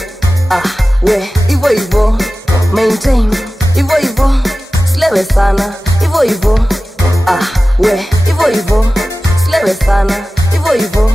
ah, we. Hivyo hivyo maintain. Hivyo hivyo slewe sana. Hivyo hivyo ah, we. Hivyo hivyo slewe sana. Hivyo hivyo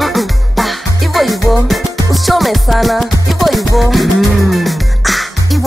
Mm-mm, ah, hivyo hivyo usichome sana. Hivyo hivyo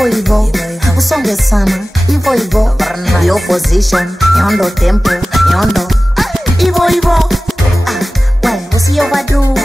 hivyo hivyo usonge sana. Hivyo hivyo yo position yondo tempo yondo hivyo hivyo Ah, we usiovadu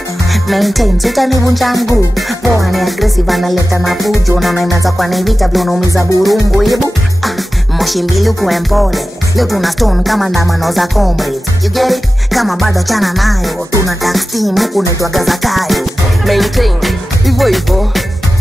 maintain sitanivunja mguu. Poa ni aggressive analeta na fujo naona imeanza kwa naivita vile unaumiza burungu hebu ah, moshi mbili ukuwe mpole. Leo tuna stone kama ndamano za comrades. You get it? Kama bado chana nayo. Tuna tax team huku naitwaga zakayo maintain. Hivyo hivyo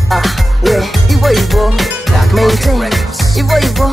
ah, we hivyo hivyo maintain hivyo hivyo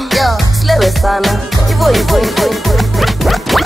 slewe sana. Hivyo hivyo hivyo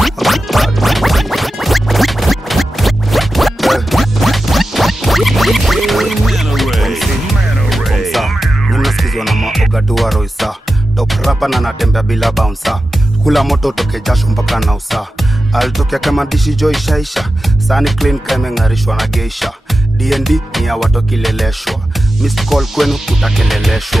minasikizwa na maogatuwa roisa. Toprapa na natembea bila bounsa kula moto toke jasho mpaka na usa alitokea kama dishi joishaisha sani clean kaimeng'arishwa na geisha dnd ni ya watokileleshwa miscall call kwenu utakeleleshwa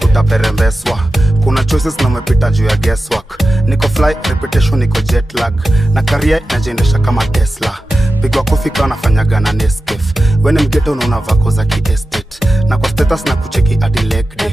kutaperembeswa kuna choices na umepita juu ya guesswork. Niko fly reputation niko jetlag na karia inajiendesha kama tesla. Pigwa kawa nafanyaga na neskef weni mgeto unaona vako za kiestate na kwa status na kucheki ati leg day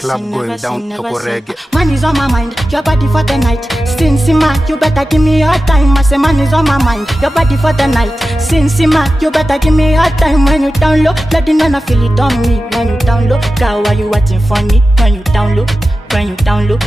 club going down rege Man is on my mind, your body for the night. Since ma, you better give me your time. I say man is on my mind, your body for the night. Since ma, you better give me your time. When you down low, let the nana feel it on me. When you down low, girl, why you waiting for me When you down low, when you down low,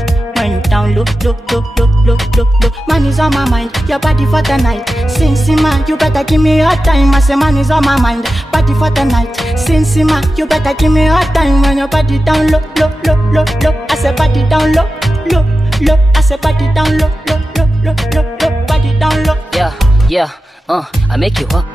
you down low, low, low, low, low, low, low. Man is on my mind, your body for the night. Since ma, you better give me your time. I say man is on my mind, body for the night. Since ma, you better give me your time. When your body down low, low, low, low, low. I say body down low, low, low. I say body down low, low, low, low, low, low. Body down low. yeah yeah uh, i make you hot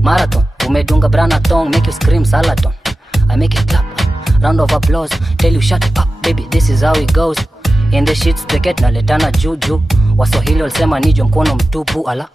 marathon umedunga branaton make you scream salaton i make it clap round of applause tell you shut up baby this is how it goes in the sheets naletana juju. Waswahili walisema nijo mkono mtupu ala.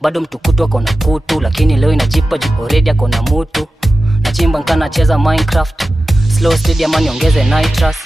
Bado mtukutu akona kutu lakini leo inajipa jiporedi akona mutu. Nachimba nkanacheza minecraft. Slow stadium aniongeze nitrous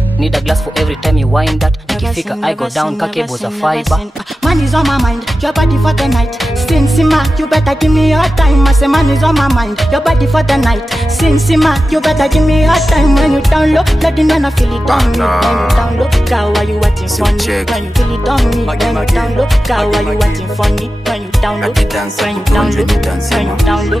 need a glass for every time you wind that nikifika i go down kakebo za fiber uh, Man is on my mind, your body for the night. Since ma, you better give me your time. I say man is on my mind, your body for the night. Since ma, you better give me your time. When you down low, let the nana feel it on me. When you down low, girl, why you acting funny? check. When you feel it on me, when you down low, girl, why you acting funny? When you down low, when you down low, when you down low,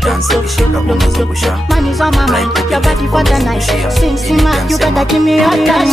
Dance ukishika unazungusha man is on my mind, your body for the night. Since ma, you better give me your time.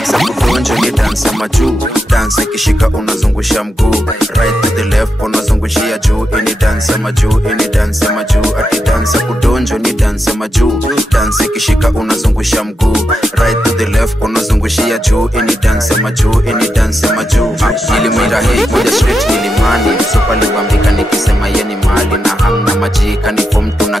Kuvunja ni dansa majuu. Dansa ikishika unazungusha mguu. Right to the left unazungushia juu. Ini dansa majuu ini dansa majuu. Ati dansa kudonjo ni dansa majuu. Dansa ikishika unazungusha mguu. Right to the left unazungushia juu. Ini dansa majuu ini dansa majuu. Ilimwita hei moja straight ilimani sopaliwambika nikisema yeni mali. Na hamna majika ni fom tuna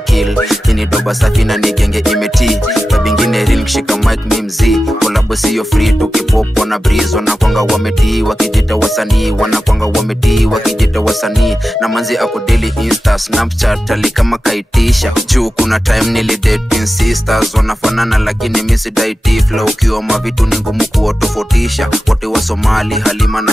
kill. Kini doba safi na nigenge imeti. Babingine ril kishika mic mi mzii kolabo siyo free tukipopo na breeze. Wanakwanga wametii wakijita wasanii wanakwanga wametii wakijita wasanii. Na manzi ako daily insta snapchat ali kama kaitisha. Juu kuna time nilidating sisters wanafanana lakini misidaiti flow ukiwa mavitu ni ngumu kuwatofautisha. Wote wa somali halima na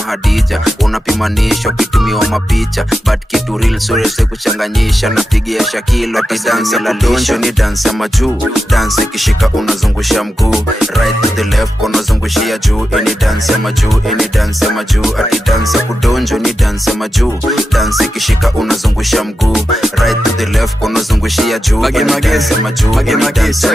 hadija. Unapimanisha ukitumiwa mapicha but kitu real surese kuchanganyisha. Napigia shakilo tidansi la donjo ni danse majuu danse kishika unazungusha mguu. Right to the left kono zungushia juu ini dance ya majuu ini dance ya majuu ati dance ya kudonjo ni dance ya majuu dance ikishika unazungusha mguu right to the left kono zungushia juu dansi ya majuu dansi ya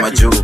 majuu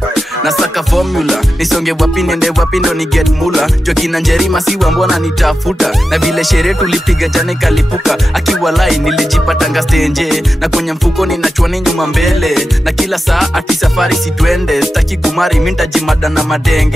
nasaka formula nisonge wapi nende wapi ndo ni get mula. Jokina njerima siwa mbona nitafuta? Na vile sherehe tulipiga jana ikalipuka. Akiwa lai nilijipata stenje na kwenye mfuko ninachwani nyuma mbele. Na kila saa ati safari sitwende staki kumari mintajimada na madenge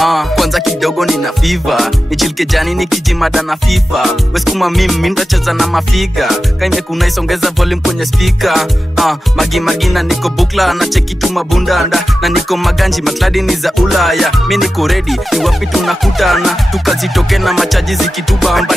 ah, kwanza kidogo nina fiva nichilke jani nikijimada na fifa. Weskuma mimi mintacheza na mafiga. Kaimekuna isongeza volume kwenye spika ah, magimagina niko bukla na chekitu mabundanda. Na niko maganji makladi ni za ulaya. Mi niko redi ni wapi tunakutana? Tukazitoke na machaji zikitubamba.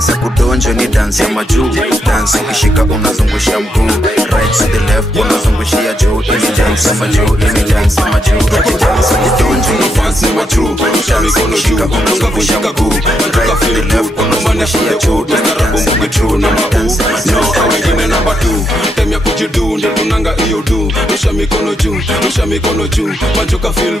Kudonjo ni dansi ya majuu. Dansi kishika unazungusha mguu. Right to the left unazungushia juu ini dansi ya majuu ini dansi ya majuu dansi ya kudonjo ni dansi ya majuu dansi ikishika unazungusha mguu right to the left unazungushia juu ini dansi ya majuu ini dansi ya majuu no awengine namba tu tem ya kujidu ndio tunanga hiyo du rusha mikono juu rusha mikono juu majuka feel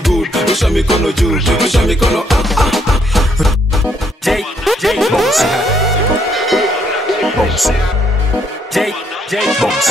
good rusha mikono juu rusha mikono ah. J, J, Bones. Bones. J, J, Bones.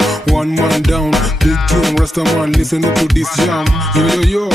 one man down. Big tune rasta man listen up to this jam. Yo yo yo.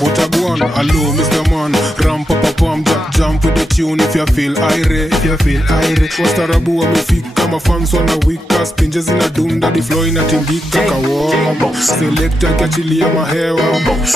What a go on hello mr man. Ram papa pam, jack jump with the tune if you feel irate, if you feel ire wastarabu wamefika mafans wana wika spinje zinadunda the flow inatingika kawomo selekta kiachilia mahewa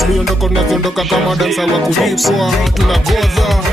miondoko tunazondoka kama dansa wa kulipwa tunagodha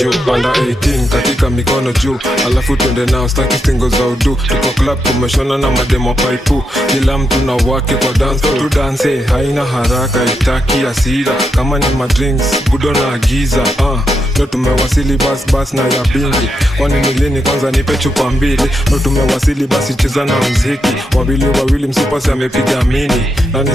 juu under 18 katika mikono juu. Alafu twende nao staki stingo za udu. Tuko club kumeshona na mademo paipu. Kila mtu na wake kwa dance tu danse haina haraka itaki asira. Kama ni madrinks budo na agiza uh. Ndo tumewasili bas bas na ya bingi. Kwani nilini kwanza nipe chupa mbili? Ndo tumewasili basi cheza na mziki wawili wawili msipasi amepiga mini. Nani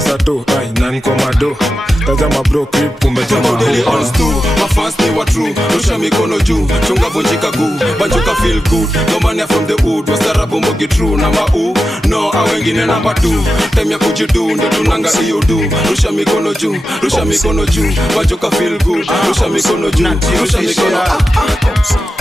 sato? Ai nani kwa mado? Tazama bro clip kumbe jamaa mafasti ni wa true. Rusha mikono juu chunga vunjika guu. Banjuka feel good. No money from the hood rap mbogi true namba u no awengine namba tu time ya kujidu ndo tunanga hiyo du rusha mikono juu rusha mikono juu. Majoka feel good rusha mikono juu. Rusha mikono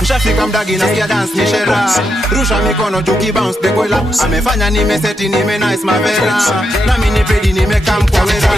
mshafika mdagi nasikia dance ni shera rusha mikono juu kibounce bekwela amefanya nimeseti nime nice mavera. Nami ni pedi nimekam kwa wera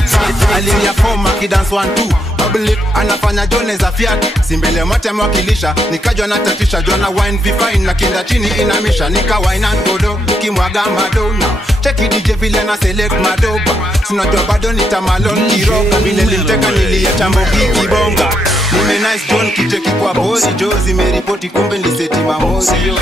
alinia foma kidance 1 2 Lip anafanya jone za fiat. Simbele mate mwakilisha nikajwa na tatisha. Jona wine vifine na kinda chini inamisha. Nika wine and godo nikimwaga mado. Na cheki DJ vile na select madoba. Sinajua bado nitamalon kiroga vile limteka nilieta mbogi kibonga nime nice John kicheki kwa bosi jo zimeripoti kumbe niliseti mamori yo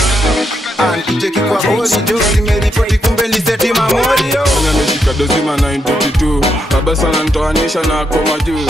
Ah, kicheki kwa bosi jo zimeripoti kumbe niliseti mamori yo nishika dozima 922 kabasa nantoanisha na koma juu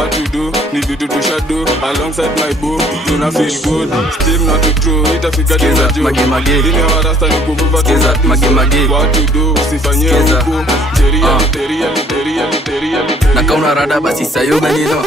what to do Need you to do shadow. Alongside my boo do not feel good. Still not to throw, it a figure juu mage, mage. Dini ya warasta ni kuvuva Skiza, magi mage. what to do usifanyie Skiza. huku teria, literia literia literia nakauna rada basi sayo menino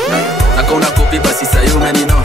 nakauna kopi basi sayo menino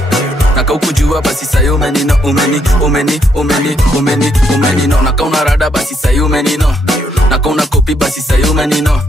nakaukujua basi sayo umenino umeni umeni umeni umeni umenino nakauna rada basi sayo menino nakauna kopi basi sayo menino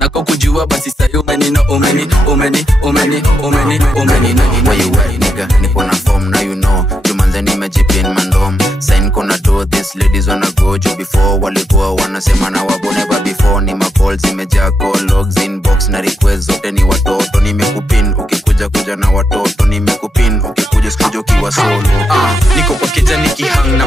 nakaukujua basi sayo umenino umeni umeni umeni umeni umenino Where you at, nigga? Nipo na form, now you know. Jumanze nimejipin mandom. Sign kuna do this ladies wanna go juu. Before walikuwa wanasema na wabo never before. Ni macall zimejaa call logs inbox na request zote ni watoto. Nimekupin ukikuja kuja na watoto. Nimekupin ukikuja sikuja ukiwa solo. Ah, niko kwa keja kihang na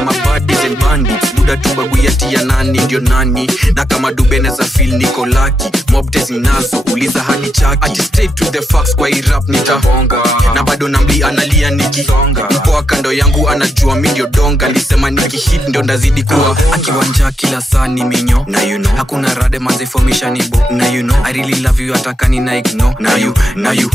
mabadis and bandits buda tu babu yati ya nani ndio nani? Na kama dubeneza fil niko laki mobte zinazo uliza hadi chaki. Ati straight to the facts kwa irap nitahonga na bado namli analia nikihonga mkoa kando yangu anajua mi ndio donga. Lisema nikihit ndio ndazidi kuwa. Akiwanja kila saa ni minyo. Na you know. Hakuna rade mazefomishanibo na you know. I really love you atakani na igno na you na you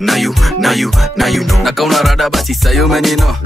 na you na you na you know. Nakauna rada basi sayo menino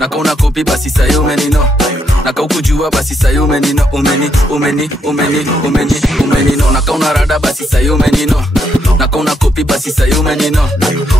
nakauna kopi basi sayo menino nakaukujua basi sayo menino umeni umeni umeni umeni umenino nakauna rada basi sayo menino nakauna kopi basi sayo menino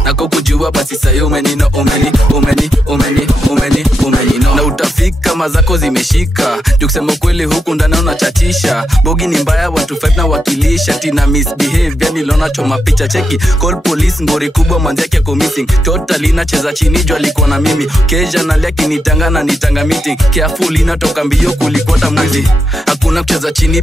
nakaukujua basi sayo menino umeni umeni umeni umeni umenino. Na utafika mazako zimeshika. Ndio kusema kweli huku ndani unachatisha. Bogi ni mbaya watu fight na wakilisha. Tina misbehave yani lona choma picha cheki. Call police ngori kubwa manzi yake ako missing. Totally nacheza chini juu alikuwa na mimi. Keja nalia kinitanga na nitanga meeting. Careful inatoka mbio kulikwata mwizi. Hakuna kucheza chini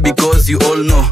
because you all know.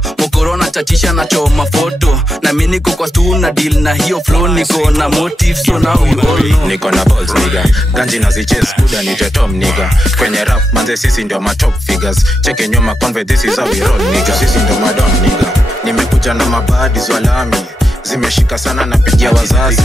Chachisha na choma foto na mi niko kwa stu na deal na hiyo flow. Niko na motive so now you all know. Niko na balls nigga. Ganji na ziches buda ni tetom nigga kwenye rap manze sisi ndio ma top figures cheke nyuma conve this is how we roll nigga sisi ndio madon nigga nimekuja na mabadi walami zimeshika sana napigia wazazi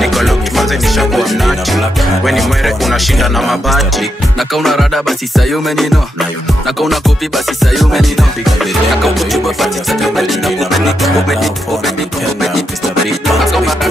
niko locked manze nishakuwa mnati weni mwere unashinda na mabati nakauna rada basi sayo menino nakauna kopi basi sayo menino nakaukuchuba basi nakauna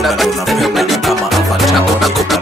rada basi sayo menino nakauna kopi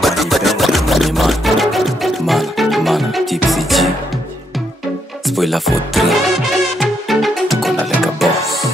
spoiler for 3 tuko na like a boss.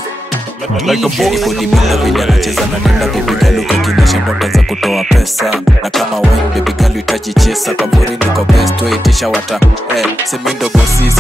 Nikotipenda vile anacheza na nenda bebigalukakinisha ndoto za kutoa pesa. Na kama wen bebigalu itaji chesa. Kwa pori niko best waitisha wata eh, semindogosi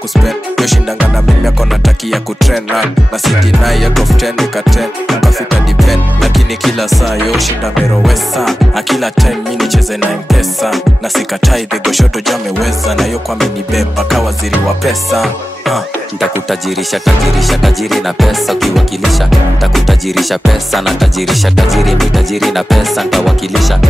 kuspend yoshindanga na mimi ako nataki ya kutrena. Na, out of 10 nika 10 ukafika depend lakini kila saa yoshinda merowesa akila time mi nicheze na mpesa. Na sikatai dhegoshoto jameweza na yo beba ka waziri wa pesa. Uh. ntakutajirisha tajirisha tajiri na pesa. Ukiwakilisha ntakutajirisha pesa. Na tajirisha tajiri mi tajiri na pesa. Ntawakilisha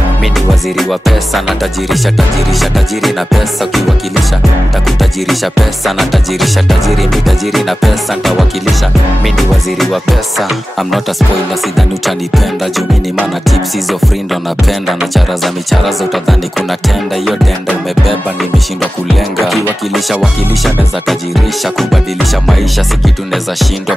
mi ni waziri wa pesa. Na tajirisha tajirisha tajiri na pesa. Ukiwakilisha ntakutajirisha pesa. Na tajirisha tajiri mi tajiri na pesa ntawakilisha. Mi ni waziri wa pesa. I'm not a spoiler sidhani utanipenda juu mi ni mana tips hizo frindo napenda na chara za michara za utadhani kuna tenda. Hiyo denda umebeba nimeshindwa kulenga. Ukiwakilisha wakilisha neza tajirisha kubadilisha maisha si kitu neza shindwa.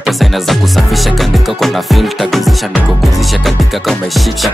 Pesa inaweza kusafisha kanikoko kona filta guzisha nikoguzisha katika kameshika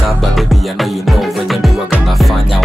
saba baby yano you know. Venye miwaga nafanya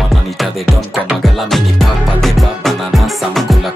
kwa magalami ni papa the baba na nasa makula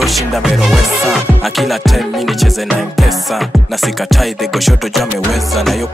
na kwa yoshinda merowesa akila time mi nicheze na mpesa. Na sikatai dhegoshoto jameweza. Na yo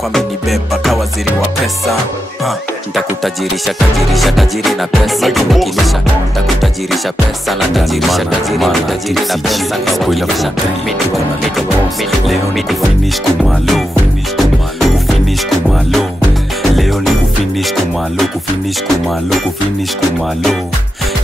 beba ka waziri wa pesa. Uh. ntakutajirisha tajirisha tajiri na pesa. Kiwakilisha ntakutajirisha pesa. Na tajirisha tajiri tajiri na pesa. Mini leo ni kufinish kumalo. Kufinish kumalo. Leo ni kufinish kumalo. Kufinish kumalo. Kufinish kumalo.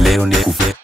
Leo ni kufi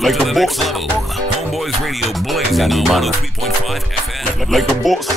Welcome to the next level. Homeboys Radio blazing Nani on mana. 103.5 FM. Like a boss.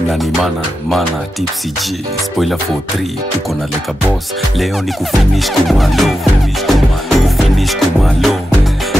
nani mana mana tipsy g spoiler for 3 tuko na leka boss leo ni kufinish kumalo kufinish kumalo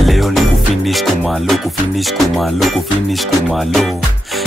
leo ni kufinish kumalo kufinish kumalo kufinish kumalo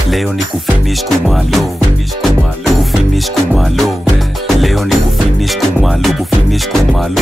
leo ni kufinish kumalo kufinish kumalo leo ni kufinish kumalo kufinish kumalo kufinish kumalo mana tipsi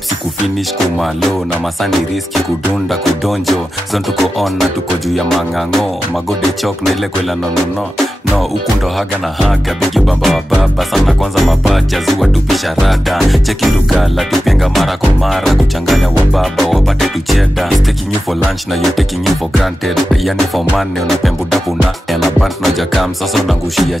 kufinish kumalo na masani riski kudunda kudonjo. Zon tuko on na tuko juu ya mang'ang'o. Magode chok na ile kwela nonono no huku ndo haga na haga. Bigi bamba wa baba. Sana kwanza mapacha. Ziwa tupisha rada. Cheki lugala. Tupenga mara kwa mara. Kuchanganya wa baba. Wapate tucheda He's taking you for lunch na you taking you for granted. Yani for money. Unapembudapu na elabant na jakam sasa unangushia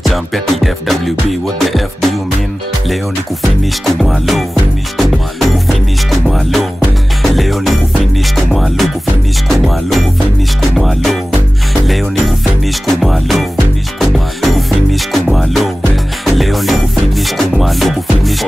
champia tfwb what the f do you mean? Leo ni kufinish kumalo finish kumalo leo ni kufinish kumalo kufinish kumalo kufinish kumalo. Leo ni kufinish kumalo kufinish kumalo leo ni kufinish kumalo kufinish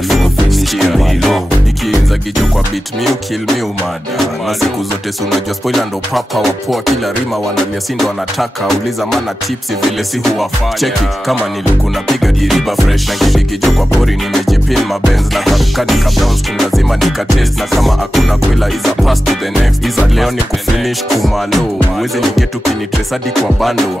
kumalo dagijo kwa bit mi kill mi umada na siku zote sunajua unajua spoila ndo papa wapoa kila rima wanalia sindo wanataka uliza mana tipsi vile si huwafanya. Cheki kama nilikuna piga diriba fresh na kidigijo kwa pori nimejipin mabenz na kun lazima nikatest na kama hakuna kwela iza pass to the next. Iza leo ni kufinish kumalo. Wezi ningetu kinitresadi kwa bando.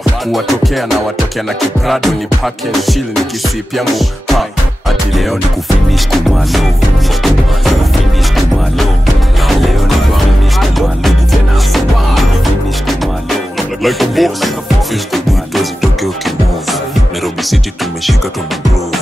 Kuwatokea na watokea na kiprado ni pack and chill ni kisipi yangu. Ha ati leo ni kufinish kumalo. Kufinish kumalo. Leo ni kufinish kumalo. Kufinish kumalo. Like a boss. Feels good beat wazitoke ukimove nairobi city tumeshika tuna groove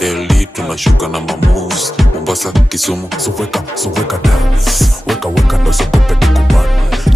delhi tunashuka na mamoves. Mombasa kisumu soweka soweka dance. Weka weka ndo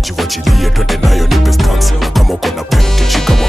jiwachilie twende nayo nipe stance kama uko na penti shika wako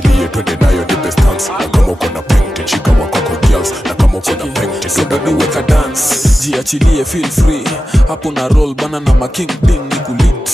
jiwachilie twende nayo nipe stance na kama uko na pengte shika wako kwa gloves na kama uko na pengte weke dance. Jiachilie feel free. Hapo na roll bana na making ding ni kulit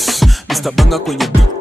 Mr. banga kwenye beat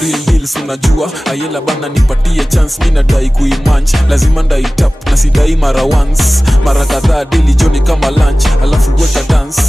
real deals unajua. Ayela bana nipatie chance mi nadai kuimanch lazima ndai tap na sidai mara once. Mara kadhaa dili joni kama lunch. Alafu weka dance.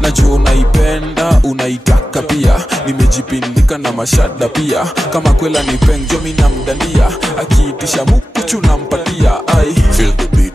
Najua unaipenda unaitaka pia. Nimejipindika na mashada pia. Kama kwela ni penjo mi namdandia. Akiitisha mukuchu nampatia ai. Feel the beat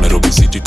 nairobi city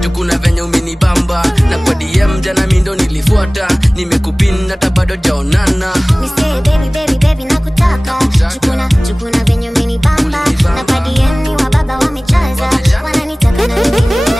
tukuna venye umenibamba. Na kwa dm jana mindo nilifuata. Nimekupin hata bado jaonana venye umenibamba. Na kwa DM ni wa baba wamechaza. Wananitaka na mimi niwe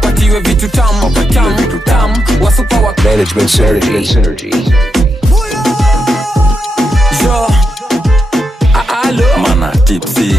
kam tamu wapatiwe vitu tam tam tam wasupa wa Management Synergy. yo. A- alo. Mana tipsy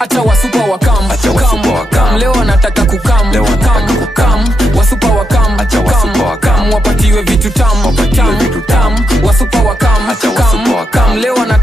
acha wasupa wa kam kam kam leo anataka kukam kam kam wasupa wa kam kam kam wapatiwe vitu tam tam tam wasupa wa kam kam kam leo anataka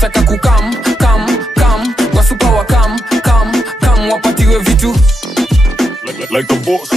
like a boss.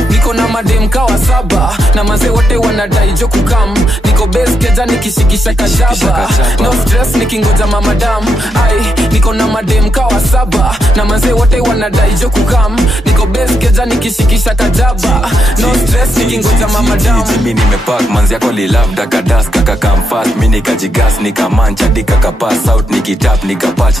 Niko na madem kawa saba na mazee wote wanadai jo kukam niko bes keja nikishikisha kajaba no stress nikingoja mamadam ai niko na madem kawa saba. Na mazee wote wanadai jo kukam niko bes keja nikishikisha kajaba. No stress nikingoja mamadam mi nimepak manzi yako lilabda kadas kakakamfast mi nikajigas nikamancha dikakapas out nikitap nikapach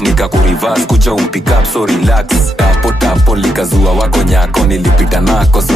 nikakurivas kucha umpikap so relax. Tapo tapo likazua wako nyako nilipita nako. Si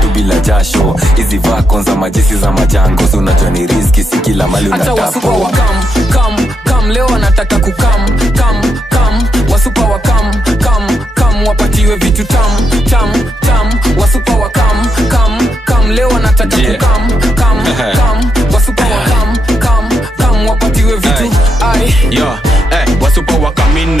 bila jasho hizi vako za majisi za majango unajua ni riski si kila mali unatapo wa kam kam kam leo anataka kukam kam kam wasupa wa kam kam kam wapatiwe vitu tam tam tam wasupa wa kam kam kam leo anataka Yeah. kukam kam kam wasupa wa kam kam kam wapatiwe vitu ai. Yo eh, wasupa wakamin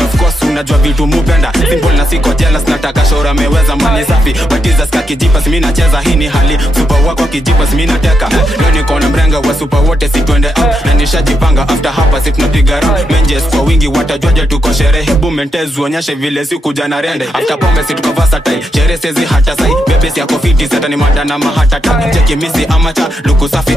of course unajua vitu mupenda. Simple na siko jealous nataka shora meweza mani safi. Batiza ska kijipas mi nacheza hii ni hali. Supa wako kijipas mi nateka leo niko na mrenga wa supa wote situende up na nishajipanga after hapa si tunapiga round. Menjes kwa wingi watajuaje tuko sherehe. Hebu mentez uonyeshe vile sikuja na rende. After pombe si tuko versatile. Sherehe sezi hata sai. Bebe si yako fiti sata ni mada na mahatata cheki misi amacha luku safi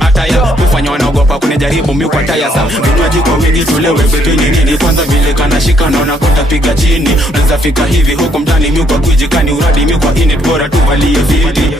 ataya. Kufanya wanaogopa kunijaribu mi kwa taya sa vinywaji kwa wingi tulewe bebe ni nini kwanza vile kanashika naona kota piga chini. Unaweza fika hivi huku mtani miuka kwa kujikani uradi miuka init bora tuvalie viti.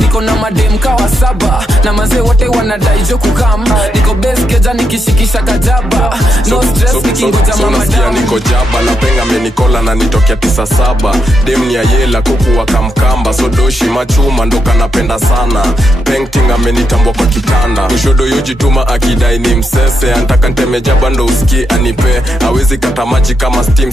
Niko na madem kawa saba na mazee wote wanadai jo kukam. Niko bes keja nikishikisha kajaba. No stress nikingoja So nasikia mamadam niko jaba na penga menikola na nitokea tisa saba. Dem ni ayela yela kuku wakamkamba sodoshi machuma ndo kanapenda sana. Painting amenitambwa kwa kitanda. Ushodo yojituma akidai ni msese antaka nteme jaba ndo uski anipe awezi kata maji kama steam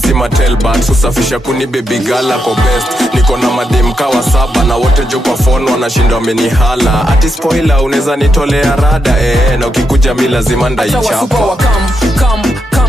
si matelbat usafisha kuni baby girl ako best. Niko na madem kawa saba na wote jo kwa phone wanashinda hala ati spoiler unaweza nitolea rada ee na ukikuja mi lazima ndaichapa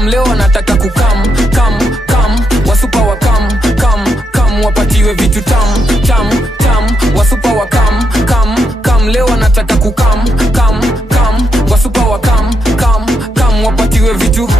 leo anataka kukam kam kam. Wasupa wa kam kam kam wapatiwe vitu tam tam tam. Wasupa wa kam kam kam leo anataka kukam kam kam. Wasupa wa kam kam kam wapatiwe vitu ai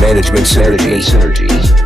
Management synergy.